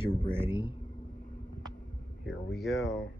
You ready? Here we go.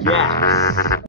Yes!